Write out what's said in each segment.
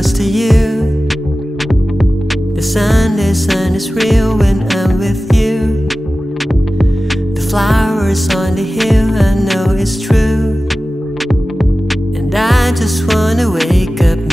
close to you. The sun Sunday sun is real when I'm with you. The flowers on the hill, I know it's true. And I just wanna wake up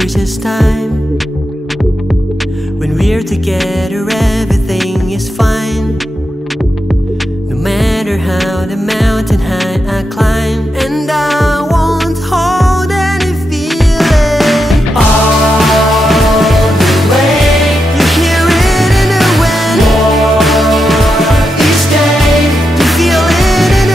Christmas time. When we're together, everything is fine.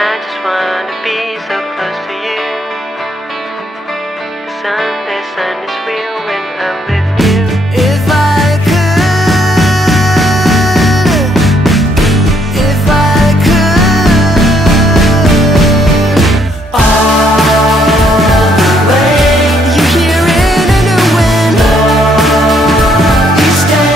I just wanna be so close to you. Sunday, Sunday.